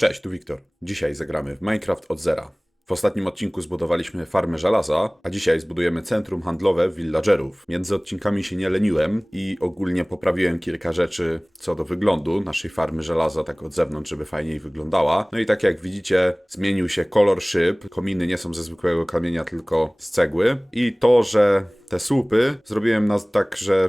Cześć, tu Wiktor. Dzisiaj zagramy w Minecraft od zera. W ostatnim odcinku zbudowaliśmy farmę żelaza, a dzisiaj zbudujemy centrum handlowe villagerów. Między odcinkami się nie leniłem i ogólnie poprawiłem kilka rzeczy co do wyglądu naszej farmy żelaza, tak od zewnątrz, żeby fajniej wyglądała. No i tak jak widzicie, zmienił się kolor szyb. Kominy nie są ze zwykłego kamienia, tylko z cegły. I to, że te słupy zrobiłem na, tak, że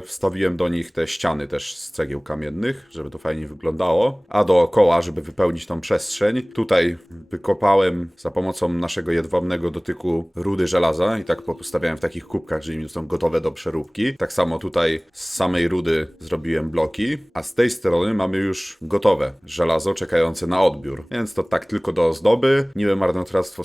wstawiłem do nich te ściany też z cegieł kamiennych, żeby to fajnie wyglądało. A dookoła, żeby wypełnić tą przestrzeń, tutaj wykopałem za pomocą naszego jedwabnego dotyku rudy żelaza i tak postawiałem w takich kubkach, że są gotowe do przeróbki. Tak samo tutaj z samej rudy zrobiłem bloki, a z tej strony mamy już gotowe żelazo czekające na odbiór. Więc to tak tylko do ozdoby. Niby marnotrawstwo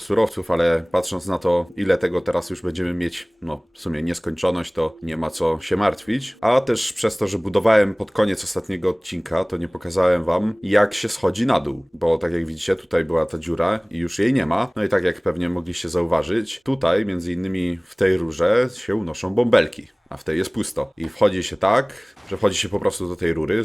surowców, ale patrząc na to, ile tego teraz już będziemy mieć, no w sumie nieskończoność, to nie ma co się martwić. A też przez to, że budowałem pod koniec ostatniego odcinka, to nie pokazałem wam, jak się schodzi na dół. Bo tak jak widzicie, tutaj była ta dziura i już jej nie ma. No i tak jak pewnie mogliście zauważyć, tutaj między innymi w tej rurze się unoszą bąbelki a w tej jest pusto. I wchodzi się tak, że wchodzi się po prostu do tej rury,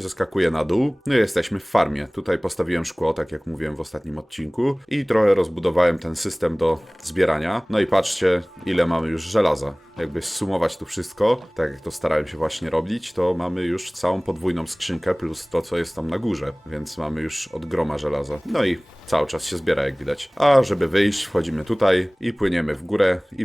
zeskakuje na dół, no i jesteśmy w farmie. Tutaj postawiłem szkło, tak jak mówiłem w ostatnim odcinku i trochę rozbudowałem ten system do zbierania. No i patrzcie, ile mamy już żelaza. Jakby sumować tu wszystko, tak jak to starałem się właśnie robić, to mamy już całą podwójną skrzynkę plus to, co jest tam na górze, więc mamy już od groma żelaza. No i cały czas się zbiera, jak widać. A żeby wyjść, wchodzimy tutaj i płyniemy w górę i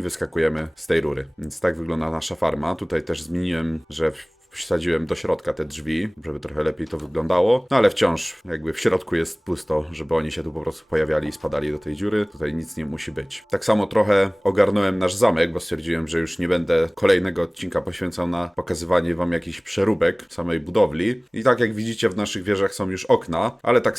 wyskakujemy z tej rury. Więc tak wygląda nasza farma. Tutaj też zmieniłem, że wsadziłem do środka te drzwi, żeby trochę lepiej to wyglądało. No ale wciąż jakby w środku jest pusto, żeby oni się tu po prostu pojawiali i spadali do tej dziury. Tutaj nic nie musi być. Tak samo trochę ogarnąłem nasz zamek, bo stwierdziłem, że już nie będę kolejnego odcinka poświęcał na pokazywanie wam jakichś przeróbek samej budowli. I tak jak widzicie w naszych wieżach są już okna, ale tak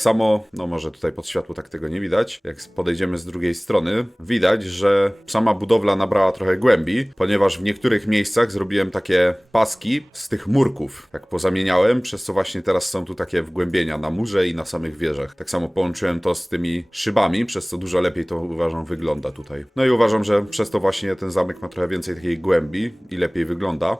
samo, no może tutaj pod światło tak tego nie widać, jak podejdziemy z drugiej strony, widać, że sama budowla nabrała trochę głębi, ponieważ w niektórych miejscach zrobiłem takie paski z tych murków, tak pozamieniałem, przez co właśnie teraz są tu takie wgłębienia na murze i na samych wieżach. Tak samo połączyłem to z tymi szybami, przez co dużo lepiej to uważam wygląda tutaj. No i uważam, że przez to właśnie ten zamek ma trochę więcej takiej głębi i lepiej wygląda,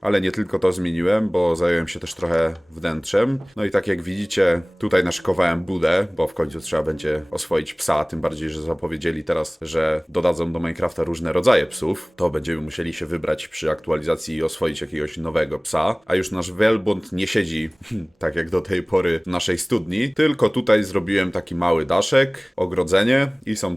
ale nie tylko to zmieniłem, bo zająłem się też trochę wnętrzem. No i tak jak widzicie, tutaj naszykowałem budę, bo w końcu trzeba będzie oswoić psa, tym bardziej, że zapowiedzieli teraz, że dodadzą do Minecrafta różne rodzaje psów. To będziemy musieli się wybrać przy aktualizacji i oswoić jakiegoś nowego psa, a już nasz wielbłąd nie siedzi tak jak do tej pory w naszej studni, tylko tutaj zrobiłem taki mały daszek, ogrodzenie i są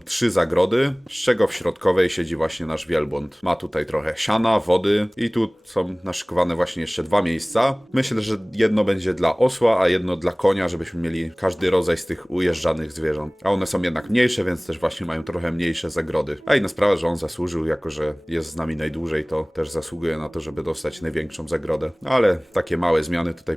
trzy zagrody, z czego w środkowej siedzi właśnie nasz wielbłąd. Ma tutaj trochę siana, wody i tu są naszykowane właśnie jeszcze dwa miejsca. Myślę, że jedno będzie dla osła, a jedno dla konia, żebyśmy mieli każdy rodzaj z tych ujeżdżanych zwierząt. A one są jednak mniejsze, więc też właśnie mają trochę mniejsze zagrody. A inna sprawa, że on zasłużył, jako że jest z nami najdłużej, to też zasługuje na to, żeby dostać największą zagrodę. Ale takie małe zmiany tutaj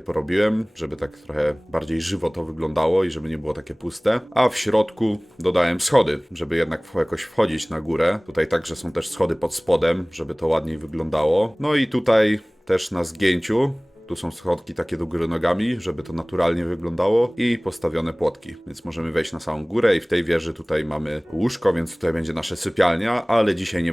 porobiłem, żeby tak trochę bardziej żywo to wyglądało i żeby nie było takie puste. A w środku dodałem schody, żeby jednak jakoś wchodzić na górę. Tutaj także są też schody pod spodem, żeby to ładniej wyglądało. No i tutaj też na zgięciu tu są schodki takie do góry nogami, żeby to naturalnie wyglądało i postawione płotki, więc możemy wejść na samą górę i w tej wieży tutaj mamy łóżko, więc tutaj będzie nasza sypialnia, ale dzisiaj nie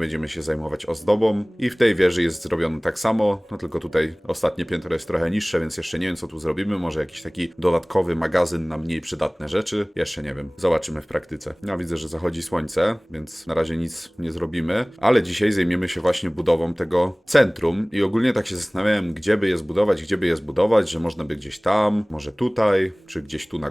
będziemy się zajmować ozdobą. I w tej wieży jest zrobione tak samo, no tylko tutaj ostatnie piętro jest trochę niższe, więc jeszcze nie wiem co tu zrobimy, może jakiś taki dodatkowy magazyn na mniej przydatne rzeczy, jeszcze nie wiem, zobaczymy w praktyce. Ja widzę, że zachodzi słońce, więc na razie nic nie zrobimy, ale dzisiaj zajmiemy się właśnie budową tego centrum. I ogólnie tak się zastanawiałem, gdzie by je zbudować, gdzie by je zbudować, że można by gdzieś tam, może tutaj, czy gdzieś tu na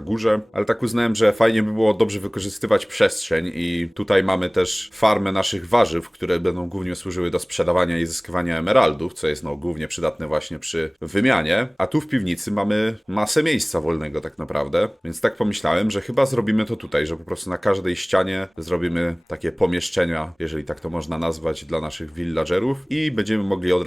górze, ale tak uznałem, że fajnie by było dobrze wykorzystywać przestrzeń i tutaj mamy też farmę naszych warzyw, które będą głównie służyły do sprzedawania i zyskiwania emeraldów, co jest no głównie przydatne właśnie przy wymianie, a tu w piwnicy mamy masę miejsca wolnego tak naprawdę, więc tak pomyślałem, że chyba zrobimy to tutaj, że po prostu na każdej ścianie zrobimy takie pomieszczenia, jeżeli tak to można nazwać, dla naszych villagerów i będziemy mogli od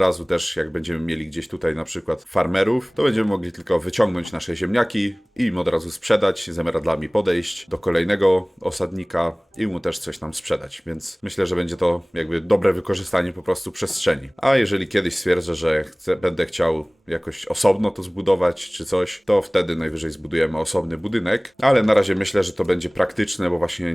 razu też, jak będziemy mieli gdzieś tutaj na przykład farmerów, to będziemy mogli tylko wyciągnąć nasze ziemniaki i im od razu sprzedać, z emeraldami podejść do kolejnego osadnika i mu też coś tam sprzedać. Więc myślę, że będzie to jakby dobre wykorzystanie po prostu przestrzeni. A jeżeli kiedyś stwierdzę, że chcę, będę chciał jakoś osobno to zbudować czy coś, to wtedy najwyżej zbudujemy osobny budynek, ale na razie myślę, że to będzie praktyczne, bo właśnie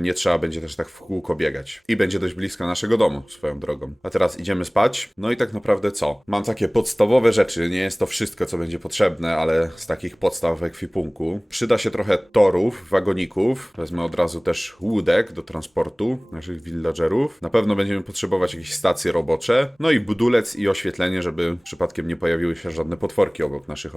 nie trzeba będzie też tak w kółko biegać. I będzie dość blisko naszego domu, swoją drogą. A teraz idziemy spać. No i tak naprawdę co? Mam takie podstawowe rzeczy, nie jest to wszystko, co będzie potrzebne, ale z takich podstaw w ekwipunku. Przyda się trochę torów, wagoników. Wezmę od razu też łódek do transportu naszych villagerów. Na pewno będziemy potrzebować jakieś stacje robocze. No i budulec i oświetlenie, żeby przypadkiem nie pojawiły się żadne potworki obok naszych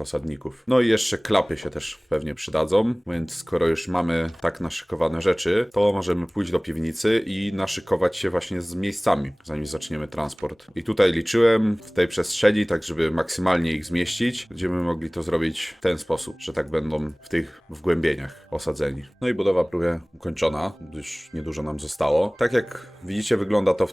osadników. No i jeszcze klapy się też pewnie przydadzą, więc skoro już mamy tak naszykowane rzeczy, to możemy pójść do piwnicy i naszykować się właśnie z miejscami, zanim zaczniemy transport. I tutaj liczyłem w tej przestrzeni, tak żeby maksymalnie ich zmieścić, będziemy mogli to zrobić w ten sposób, że tak będą w tych wgłębieniach osadzeni. No i budowa prawie ukończona, już niedużo nam zostało. Tak jak widzicie, wygląda to w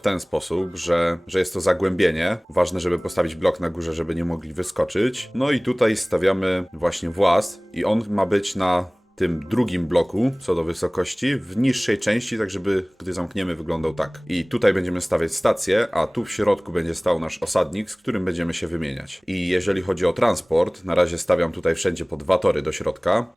ten sposób, że, że jest to zagłębienie. Ważne, żeby postawić blok na górze, żeby nie mogli wyskoczyć. No i tutaj stawiamy właśnie włas i on ma być na tym drugim bloku, co do wysokości, w niższej części, tak żeby gdy zamkniemy wyglądał tak. I tutaj będziemy stawiać stację, a tu w środku będzie stał nasz osadnik, z którym będziemy się wymieniać. I jeżeli chodzi o transport, na razie stawiam tutaj wszędzie po dwa tory do środka,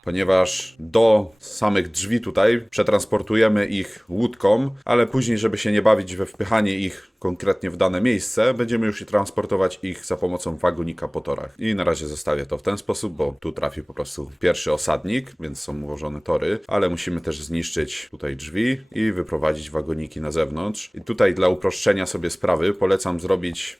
ponieważ do samych drzwi tutaj przetransportujemy ich łódką, ale później, żeby się nie bawić we wpychanie ich konkretnie w dane miejsce, będziemy już transportować ich za pomocą wagonika po torach. I na razie zostawię to w ten sposób, bo tu trafi po prostu pierwszy osadnik, więc są ułożone tory, ale musimy też zniszczyć tutaj drzwi i wyprowadzić wagoniki na zewnątrz. I tutaj dla uproszczenia sobie sprawy polecam zrobić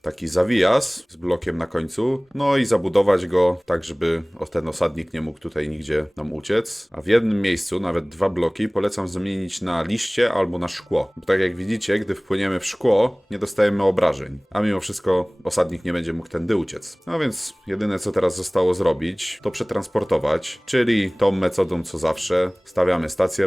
taki zawijas z blokiem na końcu, no i zabudować go tak, żeby ten osadnik nie mógł tutaj nigdzie nam uciec. A w jednym miejscu, nawet dwa bloki, polecam zmienić na liście albo na szkło. Bo tak jak widzicie, gdy wpłyniemy w szkło, nie dostajemy obrażeń, a mimo wszystko osadnik nie będzie mógł tędy uciec. No więc jedyne co teraz zostało zrobić, to przetransportować, czyli tą metodą co zawsze. Stawiamy stację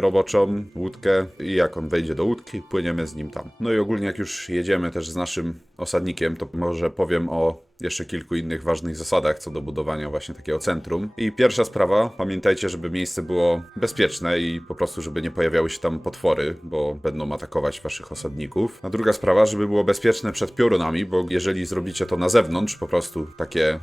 roboczą, łódkę i jak on wejdzie do łódki, płyniemy z nim tam. No i ogólnie jak już jedziemy też z naszym osadnikiem, to może powiem o jeszcze kilku innych ważnych zasadach co do budowania właśnie takiego centrum. I pierwsza sprawa, pamiętajcie, żeby miejsce było bezpieczne i po prostu, żeby nie pojawiały się tam potwory, bo będą atakować waszych osadników. A druga sprawa, żeby było bezpieczne przed piorunami, bo jeżeli zrobicie to na zewnątrz, po prostu takie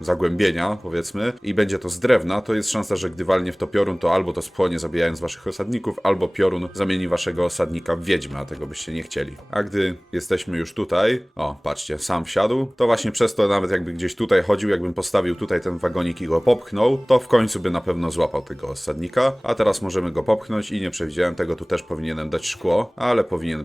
zagłębienia, powiedzmy, i będzie to z drewna, to jest szansa, że gdy walnie w to piorun, to albo to spłonie zabijając waszych osadników, albo piorun zamieni waszego osadnika w wiedźmę, a tego byście nie chcieli. A gdy jesteśmy już tutaj, o, patrzcie, sam wsiadł, to właśnie przez to nawet jakby gdzieś tutaj chodził, jakbym postawił tutaj ten wagonik i go popchnął, to w końcu by na pewno złapał tego osadnika, a teraz możemy go popchnąć i nie przewidziałem tego, tu też powinienem dać szkło, ale powinien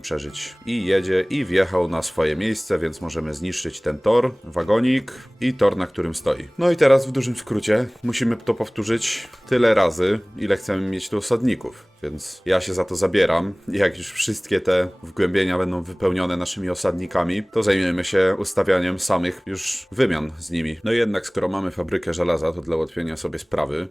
przeżyć. I jedzie i wjechał na swoje miejsce, więc możemy zniszczyć ten tor, wagonik i tor, na którym stoi. No i teraz w dużym skrócie musimy to powtórzyć tyle razy, ile chcemy mieć tu osadników. Więc ja się za to zabieram. Jak już wszystkie te wgłębienia będą wypełnione naszymi osadnikami, to zajmiemy się ustawianiem samych już wymian z nimi. No jednak, skoro mamy fabrykę żelaza, to dla ułatwienia sobie sprawy,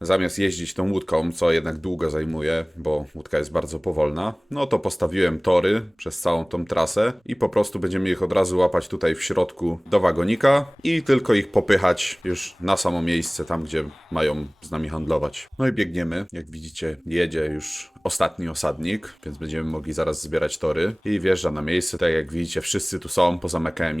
zamiast jeździć tą łódką, co jednak długo zajmuje, bo łódka jest bardzo powolna, no to postawiłem tory przez całą tą trasę i po prostu będziemy ich od razu łapać tutaj w środku do wagonika i tylko ich popychać już na samo miejsce, tam gdzie mają z nami handlować. No i biegniemy. Jak widzicie, jedzie już ostatni osadnik, więc będziemy mogli zaraz zbierać tory i wjeżdża na miejsce. Tak jak widzicie, wszyscy tu są, pozamykałem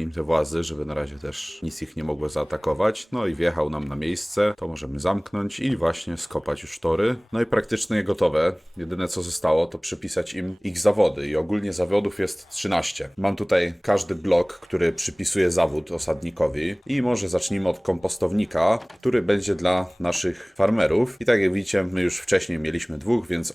im te włazy, żeby na razie też nic ich nie mogło zaatakować. No i wjechał nam na miejsce, to możemy zamknąć i właśnie skopać już tory. No i praktycznie gotowe. Jedyne co zostało, to przypisać im ich zawody i ogólnie zawodów jest 13. Mam tutaj każdy blok, który przypisuje zawód osadnikowi i może zacznijmy od kompostownika, który będzie dla naszych farmerów. I tak jak widzicie, my już wcześniej mieliśmy dwóch, więc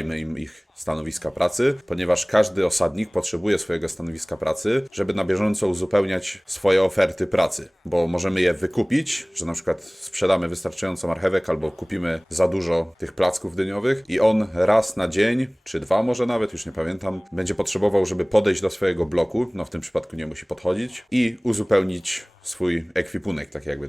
oddajmy im ich stanowiska pracy, ponieważ każdy osadnik potrzebuje swojego stanowiska pracy, żeby na bieżąco uzupełniać swoje oferty pracy, bo możemy je wykupić, że na przykład sprzedamy wystarczająco marchewek albo kupimy za dużo tych placków dyniowych i on raz na dzień, czy dwa może nawet, już nie pamiętam, będzie potrzebował, żeby podejść do swojego bloku, no w tym przypadku nie musi podchodzić i uzupełnić swój ekwipunek, tak jakby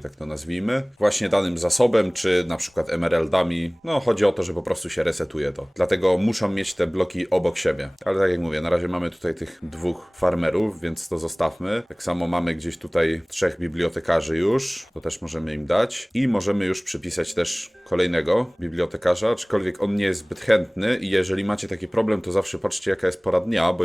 tak to nazwijmy, właśnie danym zasobem, czy na przykład emeraldami. No, chodzi o to, że po prostu się resetuje to. Dlatego muszą mieć te bloki obok siebie. Ale tak jak mówię, na razie mamy tutaj tych dwóch farmerów, więc to zostawmy. Tak samo mamy gdzieś tutaj trzech bibliotekarzy już, to też możemy im dać. I możemy już przypisać też kolejnego bibliotekarza, aczkolwiek on nie jest zbyt chętny i jeżeli macie taki problem, to zawsze patrzcie jaka jest pora dnia, bo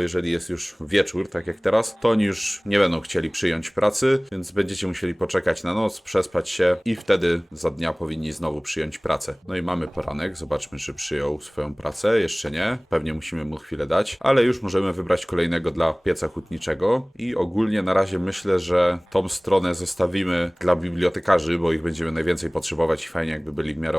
jeżeli jest już wieczór, tak jak teraz, to oni już nie będą chcieli przyjąć pracy, więc będziecie musieli poczekać na noc, przespać się i wtedy za dnia powinni znowu przyjąć pracę. No i mamy poranek, zobaczmy czy przyjął swoją pracę, jeszcze nie, pewnie musimy mu chwilę dać, ale już możemy wybrać kolejnego dla pieca hutniczego i ogólnie na razie myślę, że tą stronę zostawimy dla bibliotekarzy, bo ich będziemy najwięcej potrzebować i fajnie jakby byli w miarę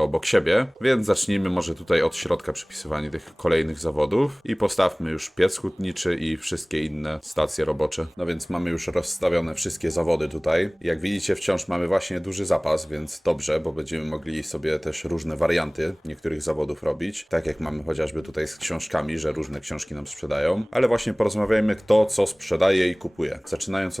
obok siebie, więc zacznijmy może tutaj od środka przypisywania tych kolejnych zawodów i postawmy już piec hutniczy i wszystkie inne stacje robocze. No więc mamy już rozstawione wszystkie zawody tutaj. Jak widzicie wciąż mamy właśnie duży zapas, więc dobrze, bo będziemy mogli sobie też różne warianty niektórych zawodów robić, tak jak mamy chociażby tutaj z książkami, że różne książki nam sprzedają, ale właśnie porozmawiajmy kto co sprzedaje i kupuje. Zaczynając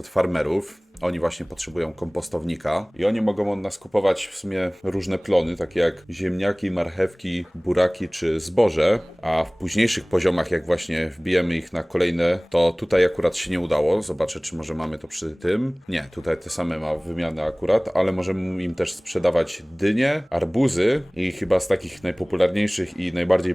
od farmerów, oni właśnie potrzebują kompostownika i oni mogą od nas kupować w sumie różne plony, takie jak ziemniaki, marchewki, buraki czy zboże, a w późniejszych poziomach, jak właśnie wbijemy ich na kolejne, to tutaj akurat się nie udało. Zobaczę, czy może mamy to przy tym. Nie, tutaj te same ma wymiany akurat, ale możemy im też sprzedawać dynie, arbuzy i chyba z takich najpopularniejszych i najbardziej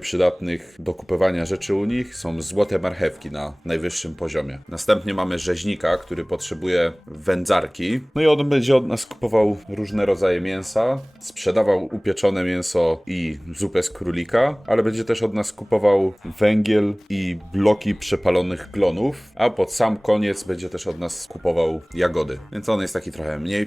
przydatnych do kupowania rzeczy u nich są złote marchewki na najwyższym poziomie. Następnie mamy rzeźnika, który potrzebuje wędzarki. No i on będzie od nas kupował różne rodzaje mięsa, sprzedawał upieczone mięso i zupę z królika, ale będzie też od nas kupował węgiel i bloki przepalonych glonów, a pod sam koniec będzie też od nas kupował jagody. Więc on jest taki trochę mniej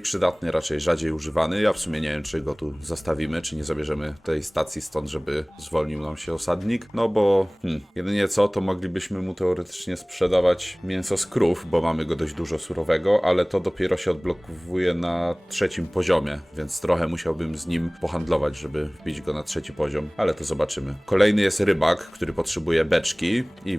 przydatny, raczej rzadziej używany. Ja w sumie nie wiem, czy go tu zostawimy, czy nie zabierzemy tej stacji stąd, żeby zwolnił nam się osadnik. No bo hmm, jedynie co, to moglibyśmy mu teoretycznie sprzedawać mięso z krów, bo mamy go dość dużo surowego, ale to dopiero się odblokowuje na trzecim poziomie, więc trochę musiałbym z nim pohandlować, żeby wbić go na trzeci poziom, ale to zobaczymy. Kolejny jest rybak, który potrzebuje beczki i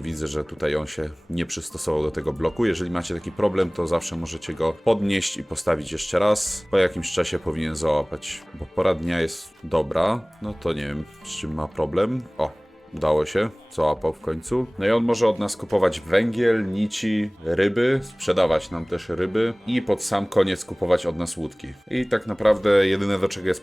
widzę, że tutaj on się nie przystosował do tego bloku. Jeżeli macie taki problem, to zawsze możecie go podnieść i postawić jeszcze raz. Po jakimś czasie powinien załapać, bo pora dnia jest dobra. No to nie wiem, z czym ma problem. O, Udało się, załapał w końcu. No i on może od nas kupować węgiel, nici, ryby, sprzedawać nam też ryby i pod sam koniec kupować od nas łódki. I tak naprawdę jedyne do czego jest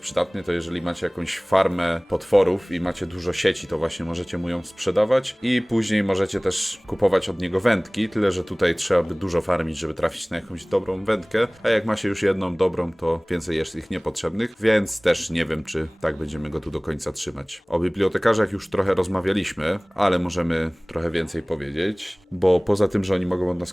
przydatny to jeżeli macie jakąś farmę potworów i macie dużo sieci, to właśnie możecie mu ją sprzedawać i później możecie też kupować od niego wędki, tyle że tutaj trzeba by dużo farmić, żeby trafić na jakąś dobrą wędkę, a jak macie już jedną dobrą, to więcej jest ich niepotrzebnych, więc też nie wiem, czy tak będziemy go tu do końca trzymać. O bibliotekarzach już trochę rozmawialiśmy, ale możemy trochę więcej powiedzieć, bo poza tym, że oni mogą od nas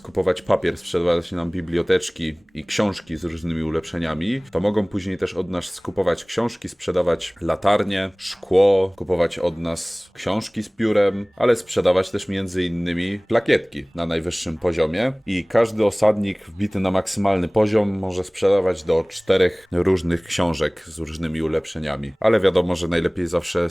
kupować papier, sprzedawać nam biblioteczki i książki z różnymi ulepszeniami, to mogą później też od nas skupować książki, sprzedawać latarnie, szkło, kupować od nas książki z piórem, ale sprzedawać też między innymi plakietki na najwyższym poziomie i każdy osadnik wbity na maksymalny poziom może sprzedawać do czterech różnych książek z różnymi ulepszeniami. Ale wiadomo, że najlepiej zawsze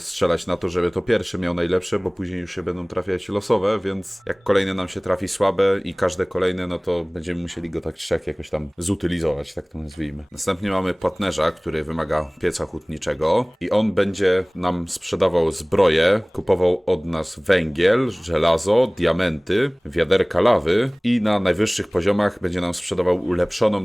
strzelać na to, żeby to pierwszy miał najlepsze, bo później już się będą trafiać losowe, więc jak kolejne nam się trafi słabe i każde kolejne, no to będziemy musieli go tak czy siak jakoś tam zutylizować, tak to nazwijmy. Następnie mamy płatnerza, który wymaga pieca hutniczego i on będzie nam sprzedawał zbroję, kupował od nas węgiel, żelazo, diamenty, wiaderka lawy i na najwyższych poziomach będzie nam sprzedawał ulepszoną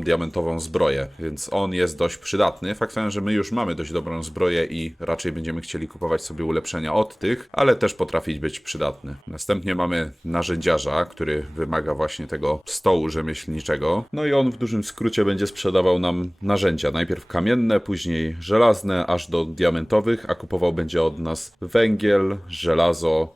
diamentową zbroję, więc on jest dość przydatny. Faktem, że my już mamy dość dobrą zbroję i raczej będziemy chcieli kupować sobie ulepszenia od tych, ale też potrafić być przydatny. Następnie mamy narzędziarza, który wymaga właśnie tego stołu rzemieślniczego. No i on w dużym skrócie będzie sprzedawał nam narzędzia. Najpierw kamienne, później żelazne, aż do diamentowych, a kupował będzie od nas węgiel, żelazo,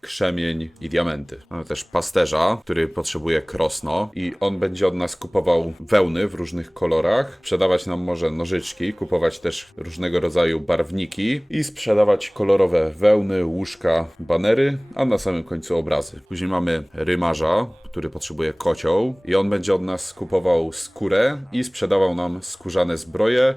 krzemień i diamenty. Mamy też pasterza, który potrzebuje krosno i on będzie od nas kupował wełny w różnych kolorach, sprzedawać nam może nożyczki, kupować też różnego rodzaju barwniki i sprzedawać kolorowe wełny, łóżka, banery, a na samym końcu obrazy. Później mamy rymarza, który potrzebuje kocioł i on będzie od nas kupował skórę i sprzedawał nam skórzane zbroje,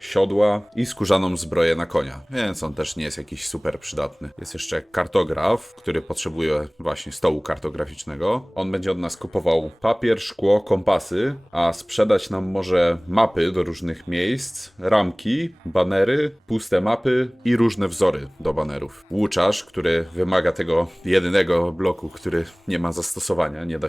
siodła i skórzaną zbroję na konia. Więc on też nie jest jakiś super przydatny. Jest jeszcze kartograf, który potrzebuje właśnie stołu kartograficznego. On będzie od nas kupował papier, szkło, kompasy, a sprzedać nam może mapy do różnych miejsc, ramki, banery, puste mapy i różne wzory do banerów. Łuczarz, który wymaga tego jedynego bloku, który nie ma zastosowania, nie da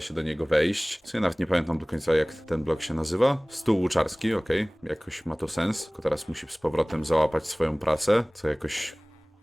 się do niego wejść. Co ja nawet nie pamiętam do końca, jak ten blok się nazywa. Stół łuczarski, okej, jakoś ma to sens, tylko teraz musi z powrotem załapać swoją pracę, co jakoś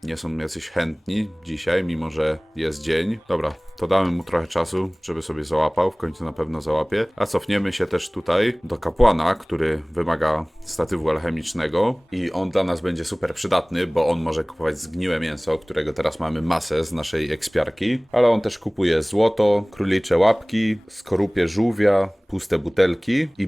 nie są jacyś chętni dzisiaj, mimo że jest dzień. Dobra, to damy mu trochę czasu, żeby sobie załapał, w końcu na pewno załapie. A cofniemy się też tutaj do kapłana, który wymaga statywu alchemicznego i on dla nas będzie super przydatny, bo on może kupować zgniłe mięso, którego teraz mamy masę z naszej ekspiarki, ale on też kupuje złoto, królicze łapki, skorupie żółwia, puste butelki i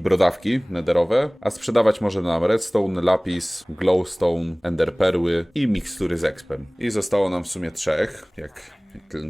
brodawki nederowe, a sprzedawać może nam redstone, lapis, glowstone, enderperły i mikstury z expem. I zostało nam w sumie trzech, jak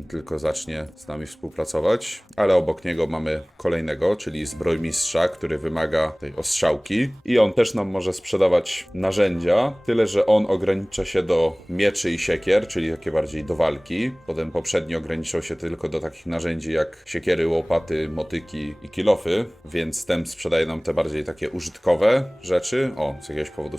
tylko zacznie z nami współpracować, ale obok niego mamy kolejnego, czyli zbrojmistrza, który wymaga tej ostrzałki i on też nam może sprzedawać narzędzia, tyle że on ogranicza się do mieczy i siekier, czyli takie bardziej do walki. Potem poprzednio ograniczał się tylko do takich narzędzi jak siekiery, łopaty, motyki i kilofy, więc ten sprzedaje nam te bardziej takie użytkowe rzeczy. O, z jakiegoś powodu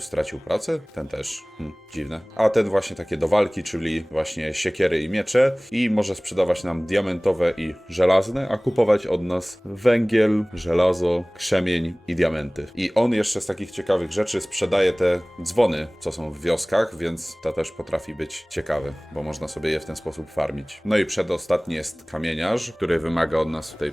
stracił pracę? Ten też. Hm, dziwne. A ten właśnie takie do walki, czyli właśnie siekiery i miecze i może sprzedawać nam diamentowe i żelazne, a kupować od nas węgiel, żelazo, krzemień i diamenty. I on jeszcze z takich ciekawych rzeczy sprzedaje te dzwony, co są w wioskach, więc to też potrafi być ciekawe, bo można sobie je w ten sposób farmić. No i przedostatni jest kamieniarz, który wymaga od nas tej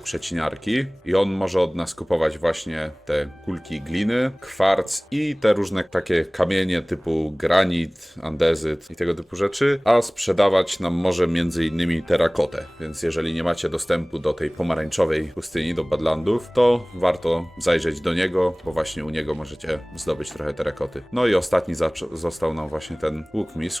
przeciniarki i on może od nas kupować właśnie te kulki gliny, kwarc i te różne takie kamienie typu granit, andezyt i tego typu rzeczy, a sprzedawać nam może między innymi terakotę, więc jeżeli nie macie dostępu do tej pomarańczowej pustyni, do Badlandów, to warto zajrzeć do niego, bo właśnie u niego możecie zdobyć trochę terakoty. No i ostatni został nam właśnie ten łukmistrz,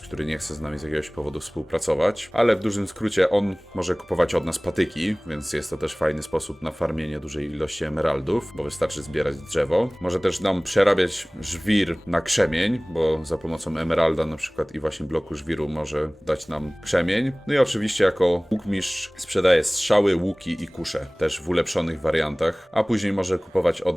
który nie chce z nami z jakiegoś powodu współpracować, ale w dużym skrócie on może kupować od nas patyki, więc jest to też fajny sposób na farmienie dużej ilości emeraldów, bo wystarczy zbierać drzewo. Może też nam przerabiać żwir na krzemień, bo za pomocą emeralda na przykład i właśnie bloku żwiru może dać nam krzemień. No i oczywiście jako łukmistrz sprzedaje strzały, łuki i kusze, też w ulepszonych wariantach, a później może kupować od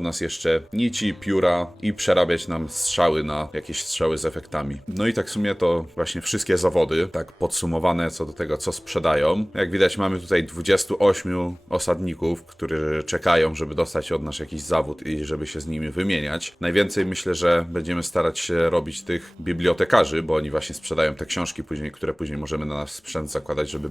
nas jeszcze nici, pióra i przerabiać nam strzały na jakieś strzały z efektami. No i tak w sumie to właśnie wszystkie zawody, tak podsumowane co do tego, co sprzedają. Jak widać mamy tutaj 28 osadników, którzy czekają, żeby dostać od nas jakiś zawód i żeby się z nimi wymieniać. Najwięcej myślę, że będziemy starać się robić tych bibliotekarzy, bo oni właśnie sprzedają te książki później, które później możemy na nasz sprzęt zakładać, żeby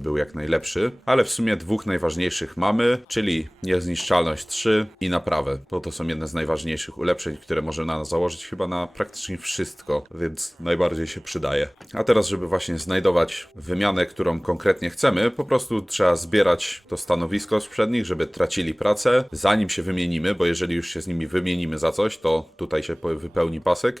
był jak najlepszy. Ale w sumie dwóch najważniejszych mamy, czyli niezniszczalność 3 i naprawę, bo to są jedne z najważniejszych ulepszeń, które możemy na nas założyć chyba na praktycznie wszystko, więc najbardziej się przydaje. A teraz, żeby właśnie znajdować wymianę, którą konkretnie chcemy, po prostu trzeba zbierać to stanowisko sprzed nich, żeby tracili pracę, zanim się wymienimy, bo jeżeli już się z nimi wymienimy za coś, to tutaj się wypełni pasek,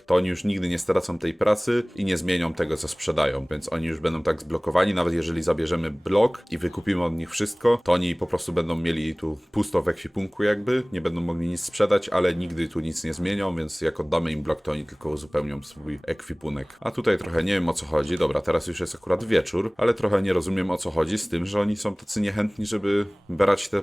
to oni już nigdy nie stracą tej pracy i nie zmienią tego, co sprzedają, więc oni już będą tak zblokowani, nawet jeżeli zabierzemy blok i wykupimy od nich wszystko, to oni po prostu będą mieli tu pusto w ekwipunku jakby, nie będą mogli nic sprzedać, ale nigdy tu nic nie zmienią, więc jak oddamy im blok, to oni tylko uzupełnią swój ekwipunek. A tutaj trochę nie wiem o co chodzi, dobra, teraz już jest akurat wieczór, ale trochę nie rozumiem o co chodzi z tym, że oni są tacy niechętni, żeby brać tę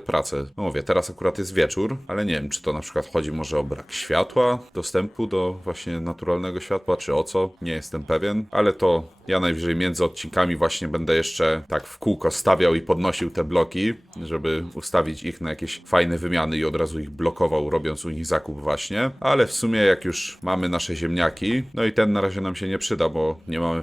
pracę. No mówię, teraz akurat jest wieczór, ale nie wiem, czy to na przykład chodzi może o brak światła, dostępu do właśnie naturalnego światła, czy o co, nie jestem pewien, ale to ja najwyżej między odcinkami właśnie będę jeszcze tak w kółko stawiał i podnosił te bloki, żeby ustawić ich na jakieś fajne wymiany i od razu ich blokował, robiąc u nich zakup właśnie. Ale w sumie jak już mamy nasze ziemniaki, no i ten na razie nam się nie przyda, bo nie mamy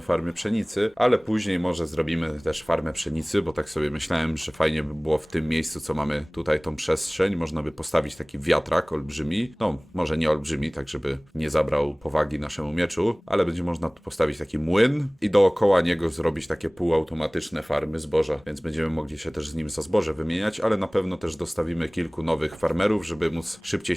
farmy pszenicy, ale później może zrobimy też farmę pszenicy, bo tak sobie myślałem, że fajnie by było w tym miejscu, co mamy tutaj tą przestrzeń, można by postawić taki wiatrak olbrzymi, no może nie olbrzymi, tak żeby nie zabrał powagi naszemu mieczu, ale będzie można tu postawić taki młyn i dookoła niego zrobić takie półautomatyczne farmy zboża, więc będziemy mogli się też z nim za zboże wymieniać, ale na pewno też dostawimy kilku nowych farmerów, żeby móc szybciej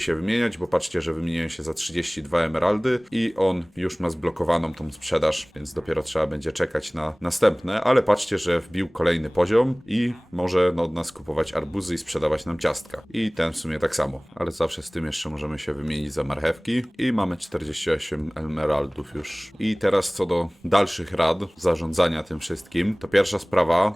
się wymieniać, bo patrzcie, że wymieniają się za 32 emeraldy i on już ma zblokowaną tą sprzedaż, więc dopiero trzeba będzie czekać na następne, ale patrzcie, że wbił kolejny poziom i może no, od nas kupować arbuzy i sprzedawać nam ciastka. I ten w sumie tak samo, ale zawsze z tym jeszcze możemy się wymienić za marchewki i mamy 48 emeraldów już. I teraz co do dalszych rad zarządzania tym wszystkim, to pierwsza sprawa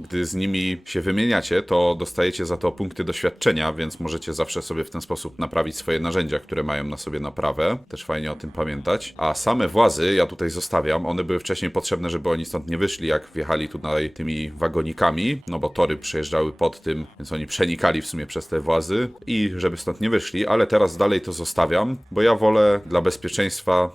gdy z nimi się wymieniacie, to dostajecie za to punkty doświadczenia, więc możecie zawsze sobie w ten sposób naprawić swoje narzędzia, które mają na sobie naprawę. Też fajnie o tym pamiętać. A same włazy ja tutaj zostawiam. One były wcześniej potrzebne, żeby oni stąd nie wyszli, jak wjechali tutaj tymi wagonikami, no bo tory przejeżdżały pod tym, więc oni przenikali w sumie przez te włazy i żeby stąd nie wyszli, ale teraz dalej to zostawiam, bo ja wolę dla bezpieczeństwa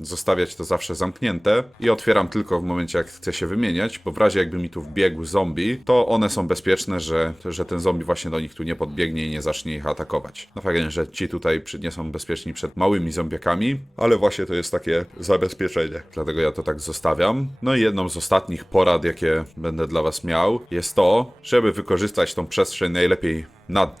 zostawiać to zawsze zamknięte i otwieram tylko w momencie, jak chcę się wymieniać, bo w razie jakby mi tu wbiegł zombie, to one są bezpieczne, że, że ten zombie właśnie do nich tu nie podbiegnie i nie zacznie ich atakować. No fajnie, że ci tutaj nie są bezpieczni przed małymi zombiakami, ale właśnie to jest takie zabezpieczenie. Dlatego ja to tak zostawiam. No i jedną z ostatnich porad, jakie będę dla was miał, jest to, żeby wykorzystać tą przestrzeń najlepiej nad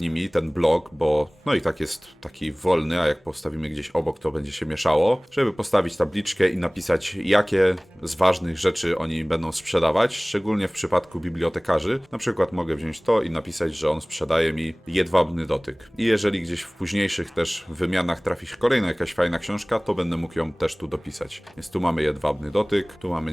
nimi, ten blok, bo no i tak jest taki wolny, a jak postawimy gdzieś obok, to będzie się mieszało, żeby postawić tabliczkę i napisać, jakie z ważnych rzeczy oni będą sprzedawać, szczególnie w przypadku bibliotekarzy. Na przykład mogę wziąć to i napisać, że on sprzedaje mi jedwabny dotyk. I jeżeli gdzieś w późniejszych też wymianach trafi się kolejna jakaś fajna książka, to będę mógł ją też tu dopisać. Więc tu mamy jedwabny dotyk, tu mamy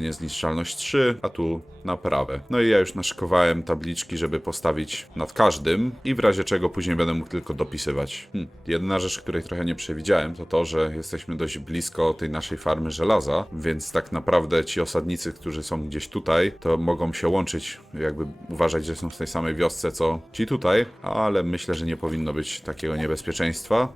niezniszczalność 3, a tu naprawę. No i ja już naszykowałem tabliczki, żeby postawić nad każdym i w razie czego później będę mógł tylko dopisywać. Hm. Jedna rzecz, której trochę nie przewidziałem, to to, że jesteśmy dość blisko tej naszej farmy żelaza, więc tak naprawdę ci osadnicy, którzy są gdzieś tutaj, to mogą się łączyć, jakby uważać, że są w tej samej wiosce co ci tutaj, ale myślę, że nie powinno być takiego niebezpieczeństwa.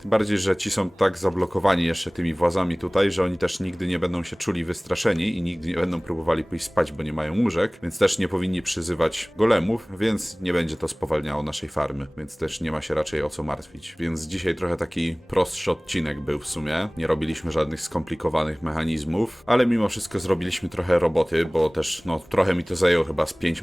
Tym bardziej, że ci są tak zablokowani jeszcze tymi włazami tutaj, że oni też nigdy nie będą się czuli wystraszeni i nigdy nie będą próbowali pójść spać, bo nie mają łóżek, więc też nie powinni przyzywać golemów, więc nie będzie to spowalniało naszej farmy, więc też nie ma się raczej o co martwić. Więc dzisiaj trochę taki prostszy odcinek był w sumie. Nie robiliśmy żadnych skomplikowanych mechanizmów, ale mimo wszystko zrobiliśmy trochę roboty, bo też no trochę mi to zajęło chyba z 5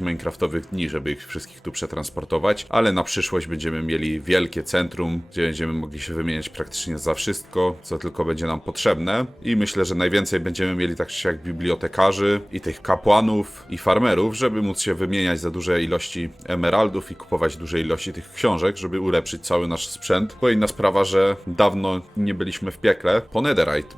minecraftowych dni, żeby ich wszystkich tu przetransportować, ale na przyszłość będziemy mieli wielkie centrum, gdzie będziemy mogli się wymieniać praktycznie za wszystko, co tylko będzie nam potrzebne i myślę, że najwięcej będziemy mieli tak siak bibliotekarzy i tych kapłanów i farmerów, żeby móc się wymieniać za duże ilości emeraldów i kupować duże ilości tych książek, żeby ulepszyć cały nasz sprzęt. Inna sprawa, że dawno nie byliśmy w piekle po netherite,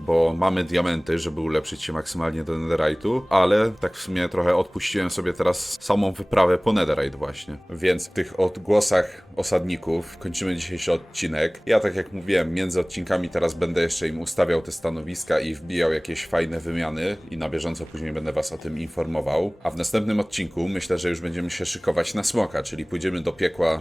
bo mamy diamenty, żeby ulepszyć się maksymalnie do netherite'u, ale tak w sumie trochę odpuściłem sobie teraz samą wyprawę po netherite właśnie. Więc w tych odgłosach osadników kończymy dzisiejszy odcinek. Ja tak jak mówiłem, między odcinkami teraz będę jeszcze im ustawiał te stanowiska i wbijał jakieś fajne wymiany i na bieżąco później będę was o tym informował. A w następnym odcinku myślę, że już będziemy się szykować na smoka, czyli pójdziemy do piekła,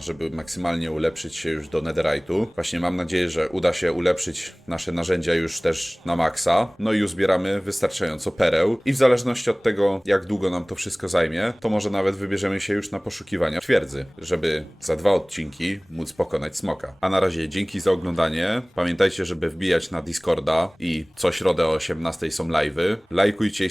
żeby maksymalnie ulepszyć się już do netherite'u. Właśnie mam nadzieję, że uda się ulepszyć nasze narzędzia już też na maksa. No i uzbieramy wystarczająco pereł i w zależności od tego, jak długo nam to wszystko zajmie, to może nawet wybierzemy się już na poszukiwania twierdzy, żeby za dwa odcinki móc pokonać smoka. A na razie dzięki za oglądanie. Pamiętajcie, żeby wbijać na Discorda i co środę o 18 są live'y. Lajkujcie i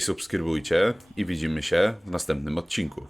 subskrybujcie i widzimy się w następnym odcinku.